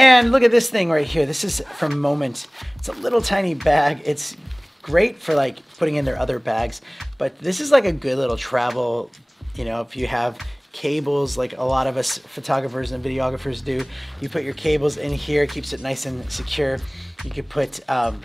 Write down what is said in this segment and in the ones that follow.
And look at this thing right here. This is from Moment. It's a little tiny bag. It's great for like putting in their other bags, but this is like a good little travel, you know, if you have cables like a lot of us photographers and videographers do, you put your cables in here, keeps it nice and secure. You could put, um,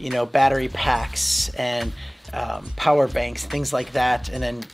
you know, battery packs and um, power banks, things like that, and then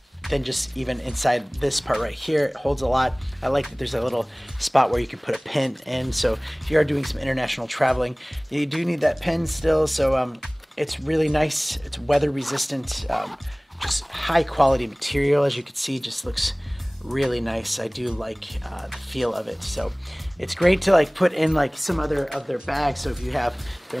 then just even inside this part right here, it holds a lot. I like that there's a little spot where you can put a pin in. So if you are doing some international traveling, you do need that pin still. So um, it's really nice. It's weather resistant, um, just high quality material. As you can see, just looks really nice. I do like uh, the feel of it. So it's great to like put in like some other of their bags. So if you have their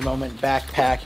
Moment backpack,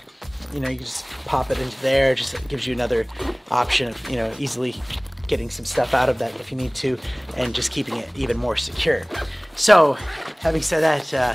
you know, you just pop it into there. Just gives you another option of, you know, easily getting some stuff out of that if you need to, and just keeping it even more secure. So, having said that, uh,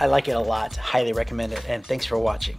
I like it a lot. Highly recommend it, and thanks for watching.